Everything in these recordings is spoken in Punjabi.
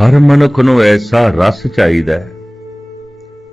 ਹਰ ਮਨੁੱਖ ਨੂੰ ਐਸਾ ਰਸ ਚਾਹੀਦਾ ਹੈ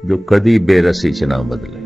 ਜੋ ਕਦੀ ਬੇਰਸੀ ਚ ਨਾ ਬਦਲੇ।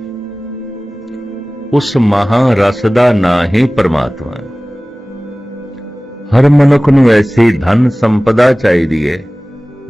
ਉਸ ਮਹਾ ਰਸ ਦਾ ਨਾਂ ਹੀ ਪਰਮਾਤਮਾ ਹੈ। ਹਰ ਮਨੁੱਖ ਨੂੰ ਐਸੀ ਧਨ ਸੰਪਦਾ ਚਾਹੀਦੀ ਹੈ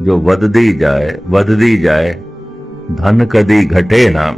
ਜੋ ਵੱਧਦੀ ਜਾਏ ਵੱਧਦੀ ਜਾਏ, ਧਨ ਕਦੀ ਘਟੇ ਨਾ।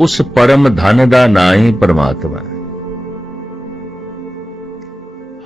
ਉਸ ਪਰਮ ਧਨ ਦਾ ਨਾਂ ਹੀ ਪਰਮਾਤਮਾ ਹੈ।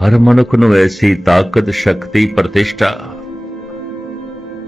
ਹਰ ਮਨੁੱਖ ਨੂੰ ਐਸੀ ਤਾਕਤ, ਸ਼ਕਤੀ, ਪ੍ਰਤਿਸ਼ਠਾ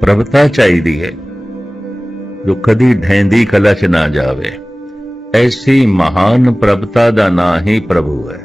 ਪ੍ਰਭਤਾ ਚਾਹੀਦੀ ਹੈ, ਜੋ ਕਦੀ ਢੈਂਦੀ ਕਲਾ ਚ ਨਾ ਜਾਵੇ। ਐਸੀ ਮਹਾਨ ਪ੍ਰਭਤਾ ਦਾ ਨਾਂ ਹੀ ਪ੍ਰਭੂ ਹੈ।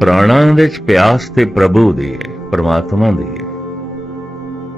ਪ੍ਰਾਣਾਂ ਵਿੱਚ ਪਿਆਸ ਤੇ ਪ੍ਰਭੂ ਦੀ ਹੈ, ਪਰਮਾਤਮਾ ਦੀ ਹੈ।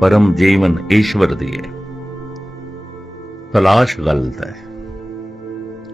ਪਰਮ ਜੀਵਨ ਈਸ਼ਵਰ ਦੀ ਹੈ। ਤਲਾਸ਼ ਗਲਤ ਹੈ,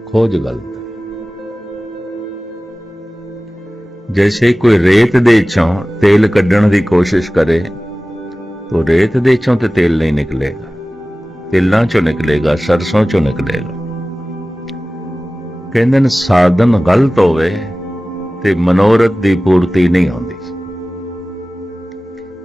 ਖੋਜ ਗਲਤ ਹੈ। ਜੈਸੇ ਕੋਈ ਰੇਤ ਦੇ ਚੋਂ ਤੇਲ ਕੱਢਣ ਦੀ ਕੋਸ਼ਿਸ਼ ਕਰੇ तो रेत ਦੇ ਚੋਂ ਤੇ ਤੇਲ ਨਹੀਂ ਨਿਕਲੇਗਾ ਤਿਲਾਂ ਚੋਂ ਨਿਕਲੇਗਾ ਸਰਸੋਂ ਚੋਂ ਨਿਕਲੇਗਾ ਕਹਿੰਦੇ ਨੇ ਸਾਧਨ ਗਲਤ ਹੋਵੇ ਤੇ ਮਨੋਰਥ ਦੀ ਪੂਰਤੀ ਨਹੀਂ ਹੁੰਦੀ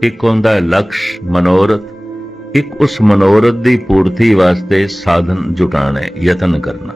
ਇੱਕ ਹੁੰਦਾ ਹੈ ਲਕਸ਼ ਮਨੋਰਥ ਇੱਕ ਉਸ ਮਨੋਰਥ ਦੀ ਪੂਰਤੀ ਵਾਸਤੇ ਸਾਧਨ ਜੁਟਾਣੇ ਯਤਨ ਕਰਨਾ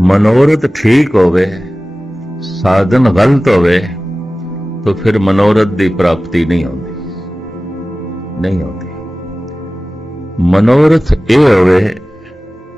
ਮਨੋਰਥ ਠੀਕ ਹੋਵੇ ਸਾਧਨ ਗਲਤ ਹੋਵੇ ਤਾਂ ਫਿਰ ਮਨੋਰਥ ਦੀ ਪ੍ਰਾਪਤੀ ਨਹੀਂ ਆਉਂਦੀ। ਨਹੀਂ ਆਉਂਦੀ। ਮਨੋਰਥ ਇਹ ਹੋਵੇ,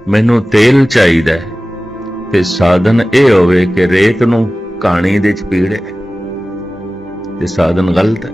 ਮੈਨੂੰ ਤੇਲ ਚਾਹੀਦਾ ਤੇ ਸਾਧਨ ਇਹ ਹੋਵੇ ਕਿ ਰੇਤ ਨੂੰ ਕਹਾਣੀ ਦੇ ਚ ਪੀੜੇ ਤੇ ਸਾਧਨ ਗਲਤ ਹੈ।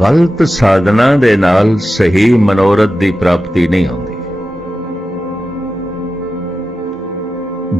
ਗਲਤ ਸਾਧਨਾ ਦੇ ਨਾਲ ਸਹੀ ਮਨੋਰਥ ਦੀ ਪ੍ਰਾਪਤੀ ਨਹੀਂ ਆਉਂਦੀ।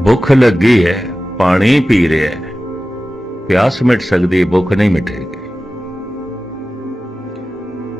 ਭੁੱਖ ਲੱਗੀ ਹੈ। ਪਾਣੀ ਪੀ ਰਿਹਾ ਹੈ। ਪਿਆਸ ਮਿਟ ਸਕਦੀ ਹੈ, ਭੁੱਖ ਨਹੀਂ ਮਿਟੇਗੀ।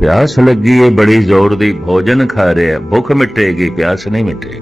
ਪਿਆਸ ਲੱਗੀ ਹੈ, ਬੜੀ ਜ਼ੋਰ ਦੀ ਭੋਜਨ ਖਾ ਰਿਹਾ ਹੈ, ਭੁੱਖ ਮਿਟੇਗੀ, ਪਿਆਸ ਨਹੀਂ ਮਿਟੇਗੀ।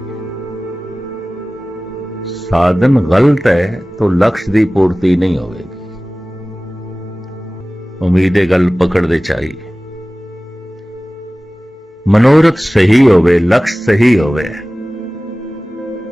ਸਾਧਨ ਗਲਤ ਹੈ, ਤਾਂ ਲਕਸ਼ ਦੀ ਪੂਰਤੀ ਨਹੀਂ ਹੋਵੇਗੀ। ਉਮੀਦ ਇਹ ਗੱਲ ਪਕੜਦੇ ਚਾਹੀ। ਮਨੋਰਥ ਸਹੀ ਹੋਵੇ, ਲਕਸ਼ ਸਹੀ ਹੋਵੇ,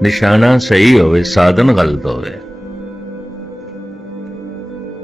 ਨਿਸ਼ਾਨਾ ਸਹੀ ਹੋਵੇ, ਸਾਧਨ ਗਲਤ ਹੋਵੇ।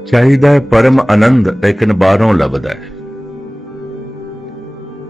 ਚਾਹੀਦਾ ਹੈ ਪਰਮ ਆਨੰਦ ਲੇਕਿਨ ਬਾਹਰੋਂ ਲੱਭਦਾ ਹੈ।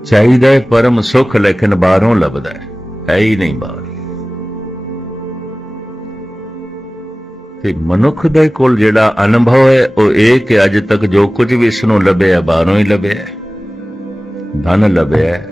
ਚਾਹੀਦਾ ਹੈ ਪਰਮ ਸੁਖ ਲੇਕਿਨ ਬਾਹਰੋਂ ਲੱਭਦਾ ਹੈ। ਹੈ ਹੀ ਨਹੀਂ ਬਾਹਰ। ਤੇ ਮਨੁੱਖ ਦੇ ਕੋਲ ਜਿਹੜਾ ਅਨੁਭਵ ਹੈ, ਉਹ ਇਹ ਕਿ ਅੱਜ ਤੱਕ ਜੋ ਕੁਝ ਵੀ ਇਸ ਨੂੰ ਲੱਭਿਆ ਬਾਹਰੋਂ ਹੀ ਲੱਭਿਆ ਧਨ ਲੱਭਿਆ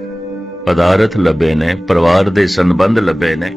ਪਦਾਰਥ ਲੱਭੇ ਨੇ, ਪਰਿਵਾਰ ਦੇ ਸੰਬੰਧ ਲੱਭੇ ਨੇ।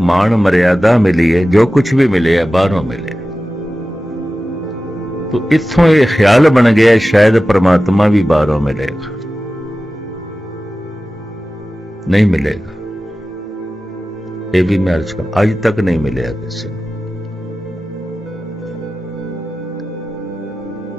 ਮਾਣ ਮਰਿਆਦਾ ਮਿਲੀ ਹੈ, ਜੋ ਕੁਝ ਵੀ ਮਿਲਿਆ, ਬਾਹਰੋਂ ਮਿਲਿਆ तो इतों ये ख्याल बन गया, शायद परमात्मा भी बारों मिलेगा। नहीं मिलेगा। ये भी मैं अर्ज़ कर, आज तक नहीं मिलेगा किसी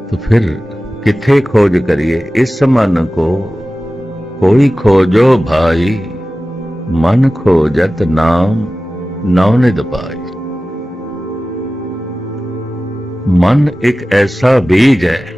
तो फिर किथे खोज करिए? इस मन को कोई खोजो भाई, मन खोजत नाम नौ ने दबाई ਮਨ ਇੱਕ ਐਸਾ ਬੀਜ ਹੈ।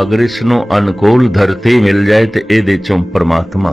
ਅਗਰ ਇਸ ਨੂੰ ਅਨੁਕੂਲ ਧਰਤੀ ਮਿਲ ਜਾਏ ਤੇ ਇਹਦੇ ਚੋਂ ਪਰਮਾਤਮਾ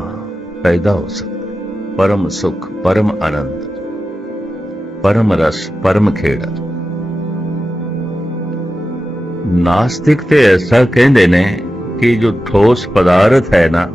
ਪੈਦਾ ਹੋ ਸਕਦਾ ਪਰਮ ਸੁਖ, ਪਰਮ ਆਨੰਦ, ਪਰਮ ਰਸ, ਪਰਮ ਖੇੜਾ। ਨਾਸਤਿਕ ਤੇ ਐਸਾ ਕਹਿੰਦੇ ਨੇ ਕਿ ਜੋ ਠੋਸ ਪਦਾਰਥ ਹੈ ਨਾ,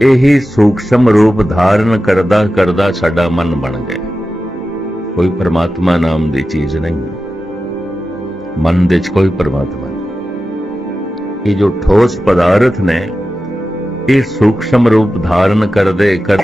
ਇਹੀ ਸੂਖਸ਼ਮ ਰੂਪ ਧਾਰਨ ਕਰਦਾ ਕਰਦਾ ਸਾਡਾ ਮਨ ਬਣ ਗਿਆ। ਕੋਈ ਪਰਮਾਤਮਾ ਨਾਮ ਦੀ ਚੀਜ਼ ਨਹੀਂ। ਮਨ ਦੇ ਚ ਕੋਈ ਪਰਮਾਤਮਾ ਨਹੀਂ। ਇਹ ਜੋ ਠੋਸ ਪਦਾਰਥ ਨੇ, ਇਹ ਸੂਖਸ਼ਮ ਰੂਪ ਧਾਰਨ ਕਰਦੇ ਕਰ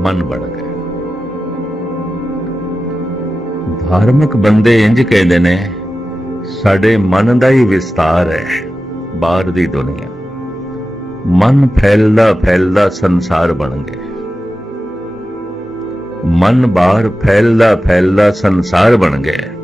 ਮਨ ਬਣ ਗਏ। ਧਾਰਮਿਕ ਬੰਦੇ ਇੰਜ ਕਹਿੰਦੇ ਨੇ, ਸਾਡੇ ਮਨ ਦਾ ਹੀ ਵਿਸਤਾਰ ਹੈ ਬਾਹਰ ਦੀ ਦੁਨੀਆ। ਮਨ ਫੈਲਦਾ ਫੈਲਦਾ ਸੰਸਾਰ ਬਣ ਗਿਆ ਮਨ ਬਾਹਰ ਫੈਲਦਾ ਫੈਲਦਾ ਸੰਸਾਰ ਬਣ ਗਿਆ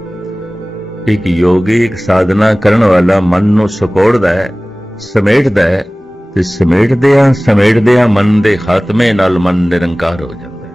ਇੱਕ ਯੋਗੀ ਇੱਕ ਸਾਧਨਾ ਕਰਨ ਵਾਲਾ ਮਨ ਨੂੰ ਸਕੋੜਦਾ ਹੈ, ਸਮੇਟਦਾ ਹੈ ਤੇ ਸਮੇਟਦਿਆਂ ਸਮੇਟਦਿਆਂ ਮਨ ਦੇ ਖਾਤਮੇ ਨਾਲ ਮਨ ਨਿਰੰਕਾਰ ਹੋ ਜਾਂਦਾ ਹੈ।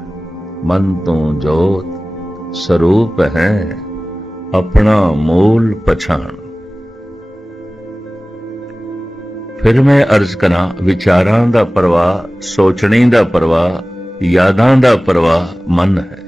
ਮਨ ਤੋਂ ਜੋਤ ਸਰੂਪ ਹੈ, ਆਪਣਾ ਮੂਲ ਪਛਾਣ। ਫਿਰ ਮੈਂ ਅਰਜ਼ ਕਰਾਂ, ਵਿਚਾਰਾਂ ਦਾ ਪ੍ਰਵਾਹ, ਸੋਚਣੀ ਦਾ ਪ੍ਰਵਾਹ, ਯਾਦਾਂ ਦਾ ਪ੍ਰਵਾਹ ਮਨ ਹੈ।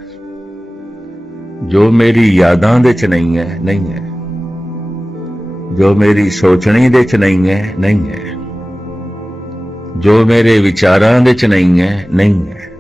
ਜੋ ਮੇਰੀ ਯਾਦਾਂ ਦੇ ਚ ਨਹੀਂ ਹੈ ਨਹੀਂ ਹੈ। ਜੋ ਮੇਰੀ ਸੋਚਣੀ ਦੇ ਚ ਨਹੀਂ ਹੈ ਨਹੀਂ ਹੈ। ਜੋ ਮੇਰੇ ਵਿਚਾਰਾਂ ਦੇ ਚ ਨਹੀਂ ਹੈ ਨਹੀਂ ਹੈ।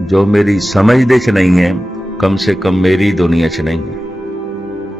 ਜੋ ਮੇਰੀ ਸਮਝ ਦੇ ਚ ਨਹੀਂ ਹੈ, ਕਮ ਸੇ ਕਮ ਮੇਰੀ ਦੁਨੀਆ ਚ ਨਹੀਂ ਹੈ।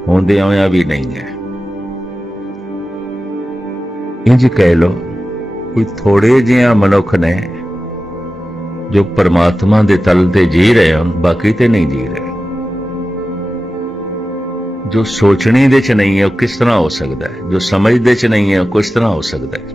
ਹੁੰਦੇ ਹੋਇਆਂ ਵੀ ਨਹੀਂ ਹੈ। ਇੰਜ ਕਹਿ ਲੋ ਕੋਈ ਥੋੜੇ ਜਿਹਾ ਮਨੁੱਖ ਨੇ ਜੋ ਪਰਮਾਤਮਾ ਦੇ ਤਲ ਤੇ ਜੀ ਰਹੇ ਹਨ, ਬਾਕੀ ਤੇ ਨਹੀਂ ਜੀ ਰਹੇ। ਜੋ ਸੋਚਣੀ ਦੇ ਚ ਨਹੀਂ ਹੈ, ਉਹ ਕਿਸ ਤਰ੍ਹਾਂ ਹੋ ਸਕਦਾ ਹੈ? ਜੋ ਸਮਝਦੇ ਚ ਨਹੀਂ ਹੈ, ਉਹ ਕਿਸ ਤਰ੍ਹਾਂ ਹੋ ਸਕਦਾ ਹੈ?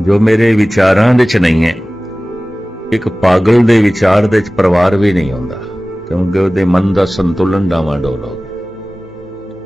ਜੋ ਮੇਰੇ ਵਿਚਾਰਾਂ ਦੇ ਚ ਨਹੀਂ ਹੈ, ਇੱਕ ਪਾਗਲ ਦੇ ਵਿਚਾਰ ਦੇ ਚ ਪਰਿਵਾਰ ਵੀ ਨਹੀਂ ਹੁੰਦਾ, ਕਿਉਂਕਿ ਉਹਦੇ ਮਨ ਦਾ ਸੰਤੁਲਨ ਡਾਵਾਂ ਡੋਲ ਹੋ ਗਿਆ।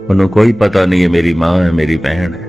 ਉਹਨੂੰ ਕੋਈ ਪਤਾ ਨਹੀਂ ਹੈ, ਮੇਰੀ ਮਾਂ ਹੈ, ਮੇਰੀ ਭੈਣ ਹੈ।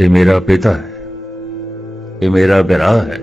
ਇਹ ਮੇਰਾ ਪਿਤਾ ਹੈ, ਇਹ ਮੇਰਾ ਭਰਾ ਹੈ।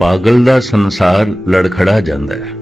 ਪਾਗਲ ਦਾ ਸੰਸਾਰ ਲੜਖੜਾ ਜਾਂਦਾ ਹੈ।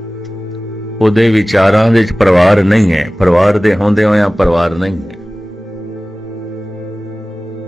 ਉਹਦੇ ਵਿਚਾਰਾਂ ਦੇ ਵਿੱਚ ਪਰਿਵਾਰ ਨਹੀਂ ਹੈ। ਪਰਿਵਾਰ ਦੇ ਹੁੰਦੇ ਹੋਇਆ ਪਰਿਵਾਰ ਨਹੀਂ ਹੈ।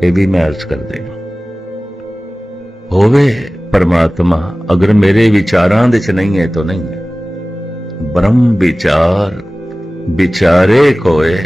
ਇਹ ਵੀ ਮੈਂ ਅਰਜ਼ ਕਰਦੇ ਹਾਂ। ਹੋਵੇ ਪਰਮਾਤਮਾ, ਅਗਰ ਮੇਰੇ ਵਿਚਾਰਾਂ ਦੇ ਚ ਨਹੀਂ ਹੈ ਤਾਂ ਨਹੀਂ ਹੈ। ਬ੍ਰਹਮ ਵਿਚਾਰ, ਵਿਚਾਰੇ ਕੋਏ,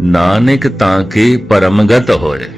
ਨਾਨਕ ਤਾਂ ਕੀ ਪਰਮਗਤ ਹੋਏ।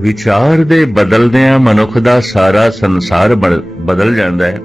ਵਿਚਾਰ ਦੇ ਬਦਲਦਿਆਂ ਮਨੁੱਖ ਦਾ ਸਾਰਾ ਸੰਸਾਰ ਬਦ- ਬਦਲ ਜਾਂਦਾ ਹੈ।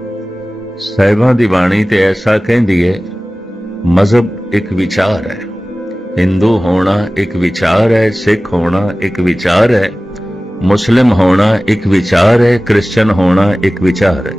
ਸਹਿਬਾਂ ਦੀ ਬਾਣੀ ਤੇ ਐਸਾ ਕਹਿੰਦੀ ਹੈ, ਮਜ਼ਹਬ ਇੱਕ ਵਿਚਾਰ ਹੈ। ਹਿੰਦੂ ਹੋਣਾ ਇੱਕ ਵਿਚਾਰ ਹੈ, ਸਿੱਖ ਹੋਣਾ ਇੱਕ ਵਿਚਾਰ ਹੈ। ਮੁਸਲਿਮ ਹੋਣਾ ਇੱਕ ਵਿਚਾਰ ਹੈ ਕ੍ਰਿਸਚੀਅਨ ਹੋਣਾ ਇੱਕ ਵਿਚਾਰ ਹੈ।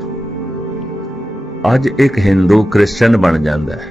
ਅੱਜ ਇੱਕ ਹਿੰਦੂ ਕ੍ਰਿਸਚੀਅਨ ਬਣ ਜਾਂਦਾ ਹੈ।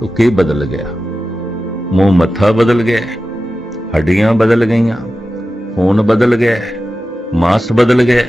ਤਾਂ ਕੀ ਬਦਲ ਗਿਆ? ਮੂੰਹ ਮੱਥਾ ਬਦਲ ਗਿਆ। ਹੱਡੀਆਂ ਬਦਲ ਗਈਆਂ। ਖੂਨ ਬਦਲ ਗਿਆ ਮਾਸ ਬਦਲ ਗਿਆ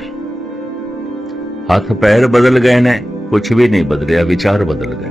ਹੱਥ ਪੈਰ ਬਦਲ ਗਏ ਨੇ ਕੁਝ ਵੀ ਨਹੀਂ ਬਦਲਿਆ, ਵਿਚਾਰ ਬਦਲ ਗਏ,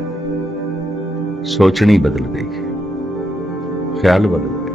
ਸੋਚਣੀ ਬਦਲ ਗਈ, ਖਿਆਲ ਬਦਲ ਗਿਆ।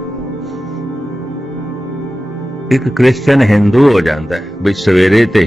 ਇੱਕ ਕ੍ਰਿਸਚੀਅਨ ਹਿੰਦੂ ਹੋ ਜਾਂਦਾ ਹੈ, ਵੀ ਸਵੇਰੇ ਤੇ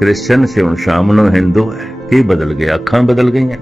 ਕ੍ਰਿਸਚੀਅਨ ਸੇ ਹੁਣ ਸ਼ਾਮ ਨੂੰ ਹਿੰਦੂ ਹੈ, ਕੀ ਬਦਲ ਗਿਆ ਅੱਖਾਂ ਬਦਲ ਗਈਆਂ,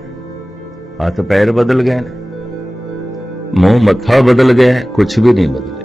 ਹੱਥ ਪੈਰ ਬਦਲ ਗਏ ਨੇ, ਮੂੰਹ ਮੱਥਾ ਬਦਲ ਗਿਆ ਕੁਝ ਵੀ ਨਹੀਂ ਬਦਲਿਆ।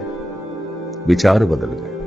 ਵਿਚਾਰ ਬਦਲ ਗਏ।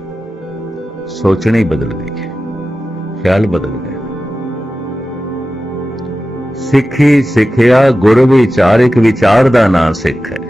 ਸੋਚਣੀ ਬਦਲ ਗਈ ਖਿਆਲ ਬਦਲ ਗਏ। ਸਿੱਖੀ ਸਿੱਖਿਆ ਗੁਰ ਵਿਚਾਰ, ਇੱਕ ਵਿਚਾਰ ਦਾ ਨਾਂ ਸਿੱਖ ਹੈ।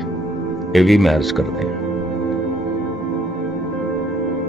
ਇਹ ਵੀ ਮੈਂ ਕਰਦੇ ਹਾਂ।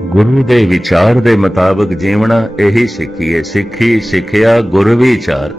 ਗੁਰੂ ਦੇ ਵਿਚਾਰ ਦੇ ਮੁਤਾਬਕ ਜੀਵਣਾ ਇਹੀ ਸਿੱਖੀ ਹੈ। ਸਿੱਖੀ ਸਿੱਖਿਆ, ਗੁਰ ਵਿਚਾਰ।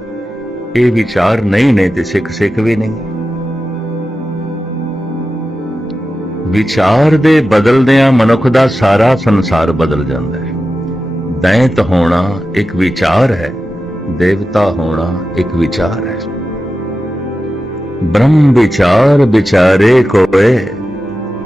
ਇਹ ਵਿਚਾਰ ਨਹੀਂ ਨੇ ਤੇ ਸਿੱਖ ਸਿੱਖ ਵੀ ਨਹੀਂ। ਵਿਚਾਰ ਦੇ ਬਦਲਦਿਆਂ ਮਨੁੱਖ ਦਾ ਸਾਰਾ ਸੰਸਾਰ ਬਦਲ ਜਾਂਦਾ ਹੈ। ਦੈਂਤ ਹੋਣਾ ਇੱਕ ਵਿਚਾਰ ਹੈ, ਦੇਵਤਾ ਹੋਣਾ ਇੱਕ ਵਿਚਾਰ ਹੈ। ਬ੍ਰਹਮ ਵਿਚਾਰ ਵਿਚਾਰੇ ਕੋਏ,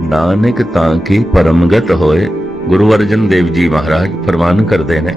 ਨਾਨਕ ਤਾਂ ਕੀ ਪਰਮਗਤ ਹੋਏ। ਗੁਰੂ ਅਰਜਨ ਦੇਵ ਜੀ ਮਹਾਰਾਜ ਫਰਮਾਨ ਕਰਦੇ ਨੇ,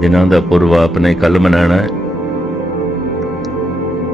ਜਿਨ੍ਹਾਂ ਦਾ ਪੁਰਬ ਆਪਨੇ ਕੱਲ ਮਨਾਣਾ ਹੈ।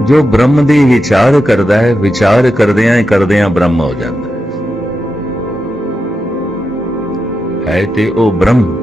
ਜੋ ਬ੍ਰਹਮ ਦੀ ਵਿਚਾਰ ਕਰਦਾ ਹੈ, ਵਿਚਾਰ ਕਰਦਿਆਂ ਹੀ ਕਰਦਿਆਂ ਬ੍ਰਹਮ ਹੋ ਜਾਂਦਾ ਹੈ ਤੇ ਉਹ ਬ੍ਰਹਮ,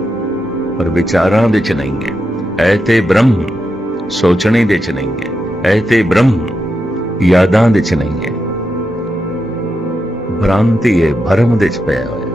ਪਰ ਵਿਚਾਰਾਂ ਦੇ ਚ ਨਹੀਂ ਹੈ। ਹੈ ਤੇ ਬ੍ਰਹਮ, ਸੋਚਣੇ ਦੇ ਚ ਨਹੀਂ ਹੈ। ਹੈ ਤੇ ਬ੍ਰਹਮ, ਯਾਦਾਂ ਦੇ ਚ ਨਹੀਂ ਹੈ। ਭ੍ਰਾਂਤੀ ਹੈ ਭਰਮ ਦੇ ਚ ਪਿਆ ਹੋਇਆ।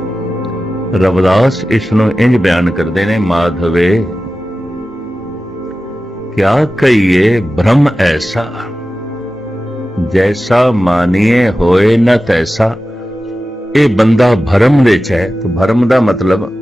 ਰਵਿਦਾਸ ਇਸ ਨੂੰ ਇੰਜ ਬਿਆਨ ਕਰਦੇ ਨੇ, ਮਾਧਵੇ, ਕਿਆ ਕਹੀਏ ਭ੍ਰਮ ਐਸਾ, ਜੈਸਾ ਮਾਨੀਏ ਹੋਏ ਨਾ ਤੈਸਾ। ਇਹ ਬੰਦਾ ਭਰਮ ਵਿੱਚ ਹੈ, ਤੇ ਭਰਮ ਦਾ ਮਤਲਬ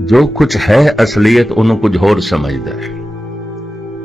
ਜੋ ਕੁਝ ਹੈ ਅਸਲੀਅਤ ਉਹਨੂੰ ਕੁਝ ਹੋਰ ਸਮਝਦਾ ਹੈ।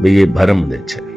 ਵੀ ਇਹ ਭਰਮ ਵਿੱਚ ਹੈ।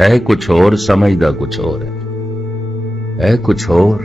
ਹੈ ਕੁਝ ਹੋਰ, ਸਮਝਦਾ ਕੁਝ ਹੋਰ ਹੈ। ਹੈ ਕੁਝ ਹੋਰ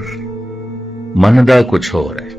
ਮਨ ਦਾ ਕੁਝ ਹੋਰ ਹੈ।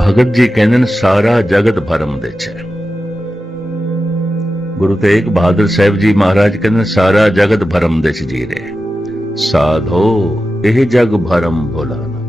ਭਗਤ ਜੀ ਕਹਿੰਦੇ ਨੇ, ਸਾਰਾ ਜਗਤ ਭਰਮ ਦੇ ਚ ਹੈ। ਗੁਰੂ ਤੇਗ ਬਹਾਦਰ ਸਾਹਿਬ ਜੀ ਮਹਾਰਾਜ ਕਹਿੰਦੇ ਨੇ, ਸਾਰਾ ਜਗਤ ਭਰਮ ਦੇ ਚ ਜੀ ਰਿਹਾ ਸਾਧੋ ਇਹ ਜਗ ਭਰਮ ਭੁਲਾਣਾ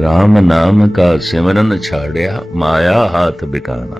RAM ਨਾਮ ਕਾ ਸਿਮਰਨ ਛਾੜਿਆ, ਮਾਇਆ ਹਾਥ ਬਿਕਾਣਾ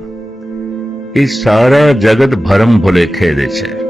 ਇਹ ਸਾਰਾ ਜਗਤ ਭਰਮ ਭੁਲੇਖੇ ਦੇ ਚ ਹੈ।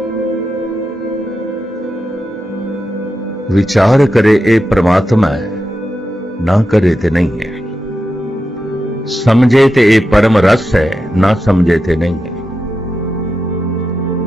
ਵਿਚਾਰ ਕਰੇ ਇਹ ਪ੍ਰਮਾਤਮਾ ਹੈ, ਨਾ ਕਰੇ ਤੇ ਨਹੀਂ ਹੈ। ਸਮਝੇ ਤੇ ਇਹ ਪਰਮ ਰਸ ਹੈ, ਨਾ ਸਮਝੇ ਤੇ ਨਹੀਂ ਹੈ।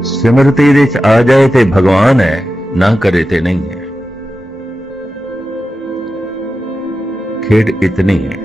ਸਿਮਰਤੀ ਦੇ ਚ ਆ ਜਾਏ ਤੇ ਭਗਵਾਨ ਹੈ, ਨਾ ਕਰੇ ਤੇ ਖੇਡ ਇਤਨੀ ਹੈ।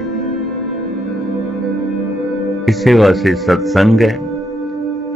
ਇਸੇ ਵਾਸਤੇ ਸਤਸੰਗ ਹੈ।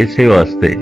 ਇਸੇ ਵਾਸਤੇ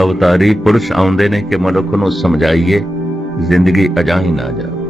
ਅਵਤਾਰੀ ਪੁਰਸ਼ ਆਉਂਦੇ ਨੇ ਕਿ ਮਨੁੱਖ ਨੂੰ ਸਮਝਾਈਏ, ਜ਼ਿੰਦਗੀ ਅਜਾਈ ਨਾ ਜਾਵੇ।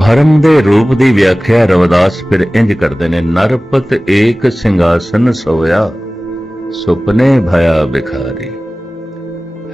ਭਰਮ ਦੇ ਰੂਪ ਦੀ ਵਿਆਖਿਆ ਰਵਿਦਾਸ ਫਿਰ ਇੰਜ ਕਰਦੇ ਨੇ, ਨਰਪਤ ਏਕ ਸਿੰਘਾਸਨ ਸੋਇਆ, ਸੁਪਨੇ ਭਇਆ ਬਿਖਾਰੀ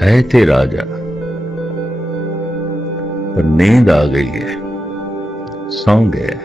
ਹੈ ਤੇ ਰਾਜਾ। ਪਰ ਨੀਂਦ ਆ ਗਈ ਹੈ, ਸੌਂ ਗਿਆ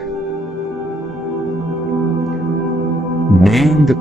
ਨੀਂਦ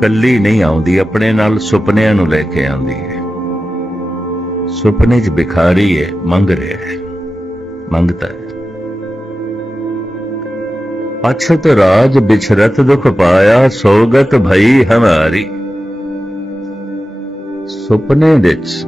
ਕੱਲੀ ਨਹੀਂ ਆਉਂਦੀ, ਆਪਣੇ ਨਾਲ ਸੁਪਨਿਆਂ ਨੂੰ ਲੈ ਕੇ ਆਉਂਦੀ ਹੈ। ਸੁਪਨੇ 'ਚ ਬਿਖਾਰੀ ਹੈ, ਮੰਗ ਰਿਹਾ ਹੈ ਮੰਗਤਾ ਹੈ। ਅਛਤ ਰਾਜ ਬਿਛਰਤ ਦੁਖ ਪਾਇਆ, ਸੋਗਤ ਭਈ ਹਮਾਰੀ। ਸੁਪਨੇ ਵਿੱਚ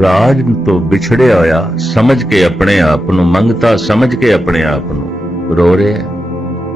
ਰਾਜ ਤੋਂ ਵਿਛੜਿਆ ਹੋਇਆ, ਸਮਝ ਕੇ ਆਪਣੇ ਆਪ ਨੂੰ, ਮੰਗਤਾ ਸਮਝ ਕੇ ਆਪਣੇ ਆਪ ਨੂੰ। ਰੋ ਰਿਹਾ ਹੈ,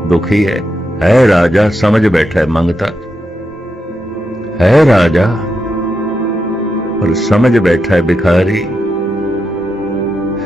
ਦੁਖੀ ਹੈ। ਹੈ ਰਾਜਾ, ਸਮਝ ਬੈਠਾ ਹੈ, ਮੰਗਤਾ। ਹੈ ਰਾਜਾ, ਪਰ ਸਮਝ ਬੈਠਾ ਹੈ, ਭਿਖਾਰੀ।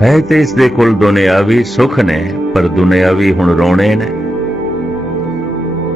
ਹੈ ਤੇ ਇਸ ਦੇ ਕੋਲ ਦੁਨਿਆਵੀ ਸੁੱਖ ਨੇ, ਪਰ ਦੁਨਿਆਵੀ ਹੁਣ ਰੋਣੇ ਨੇ।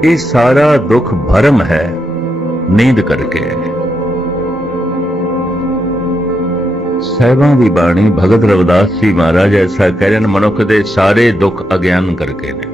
ਇਹ ਸਾਰਾ ਦੁੱਖ ਭਰਮ ਹੈ, ਨੀਂਦ ਕਰਕੇ। ਸਹਿਬਾਂ ਦੀ ਬਾਣੀ ਭਗਤ ਰਵਿਦਾਸ ਜੀ ਮਹਾਰਾਜ ਐਸਾ ਕਹਿ ਰਹੇ ਨੇ, ਮਨੁੱਖ ਦੇ ਸਾਰੇ ਦੁੱਖ ਅਗਿਆਨ ਕਰਕੇ ਨੇ।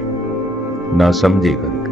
ਨਾ ਸਮਝੀ ਕਰਕੇ।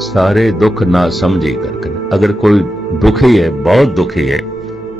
ਸਾਰੇ ਦੁੱਖ ਨਾ ਸਮਝੀ ਕਰਕੇ। ਅਗਰ ਕੋਈ ਦੁਖੀ ਹੈ, ਬਹੁਤ ਦੁਖੀ ਹੈ,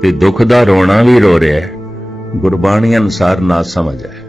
ਤੇ ਦੁੱਖ ਦਾ ਰੋਣਾ ਵੀ ਰੋ ਰਿਹਾ ਹੈ, ਗੁਰਬਾਣੀ ਅਨੁਸਾਰ ਨਾ ਸਮਝ ਹੈ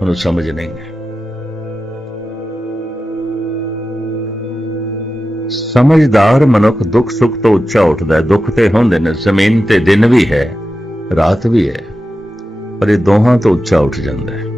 ਉਹਨੂੰ ਸਮਝ ਨਹੀਂ ਹੈ ਸਮਝਦਾਰ ਮਨੁੱਖ ਦੁੱਖ ਸੁੱਖ ਤੋਂ ਉੱਚਾ ਉੱਠਦਾ ਹੈ ਦੁੱਖ ਤੇ ਹੁੰਦੇ ਨੇ ਜ਼ਮੀਨ ਤੇ ਦਿਨ ਵੀ ਹੈ ਰਾਤ ਵੀ ਹੈ ਪਰ ਇਹ ਦੋਹਾਂ ਤੋਂ ਉੱਚਾ ਉੱਠ ਜਾਂਦਾ ਹੈ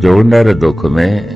ਜੋ ਨਰ ਦੁਖ में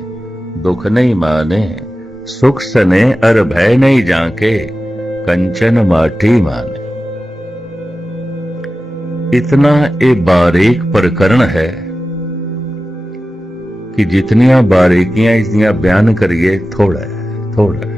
दुख नहीं माने सुख सने अर भय नहीं जाके कंचन माटी माने इतना ये बारीक प्रकरण है कि जितनियां बारीकियां इसदियां बयान करिए थोड़ा है थोड़ा है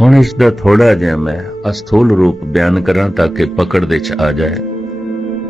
ਹੁਣ ਇਸ ਦਾ ਥੋੜਾ ਜਿਹਾ ਮੈਂ ਅਸਥੂਲ ਰੂਪ ਬਿਆਨ ਕਰਾਂ ਤਾਂ ਕਿ ਪਕੜ ਦੇ ਚ ਆ ਜਾਏ।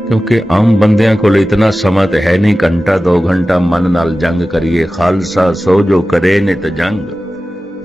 ਕਿਉਂਕਿ ਆਮ ਬੰਦਿਆਂ ਕੋਲ ਇਤਨਾ ਸਮਾਂ ਤੇ ਹੈ ਨਹੀਂ, ਘੰਟਾ 2 ਘੰਟਾ ਮਨ ਨਾਲ ਜੰਗ ਕਰੀਏ। ਖਾਲਸਾ ਸੋ ਜੋ ਕਰੇ ਨੇ ਨਿਤ ਜੰਗ।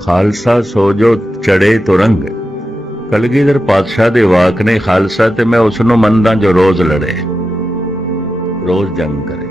ਖਾਲਸਾ ਸੋ ਜੋ ਚੜੇ ਤੋ ਰੰਗ। ਕਲਗੀਧਰ ਪਾਤਸ਼ਾਹ ਦੇ ਵਾਕ ਨੇ, ਖਾਲਸਾ ਤੇ ਮੈਂ ਉਸ ਨੂੰ ਮੰਨਦਾ ਜੋ ਰੋਜ਼ ਲੜੇ, ਰੋਜ਼ ਜੰਗ ਕਰੇ।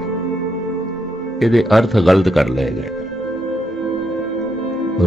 ਇਹਦੇ ਅਰਥ ਗਲਤ ਕਰ ਲਏ ਗਏ।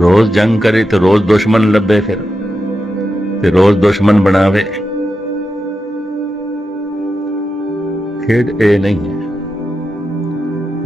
ਰੋਜ਼ ਜੰਗ ਕਰੇ ਤੇ ਰੋਜ਼ ਦੁਸ਼ਮਣ ਲੱਭੇ ਫਿਰ, ਤੇ ਰੋਜ਼ ਦੁਸ਼ਮਣ ਬਣਾਵੇ। ਖੇਡ ਇਹ ਨਹੀਂ ਹੈ,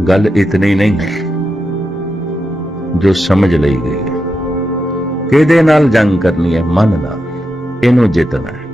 ਗੱਲ ਇਤਨੀ ਨਹੀਂ ਹੈ ਜੋ ਸਮਝ ਲਈ ਗਈ ਹੈ। ਕਿਹਦੇ ਨਾਲ ਜੰਗ ਕਰਨੀ ਹੈ? ਮਨ ਨਾਲ, ਇਹਨੂੰ ਜਿੱਤਣਾ ਹੈ।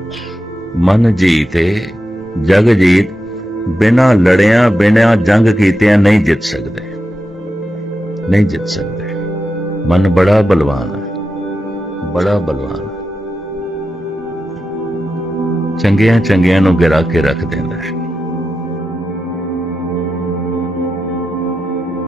ਮਨ ਜੀਤੇ, ਜਗ ਜੀਤ, ਬਿਨਾ ਲੜਿਆਂ, ਬਿਨਾ ਜੰਗ ਕੀਤਿਆਂ ਨਹੀਂ ਜਿੱਤ ਸਕਦੇ। ਨਹੀਂ ਜਿੱਤ ਸਕਦੇ। ਮਨ ਬੜਾ ਬਲਵਾਨ ਹੈ ਬੜਾ ਬਲਵਾਨ ਚੰਗਿਆਂ ਚੰਗਿਆਂ ਨੂੰ ਗਿਰਾ ਕੇ ਰੱਖ ਦਿੰਦਾ ਹੈ।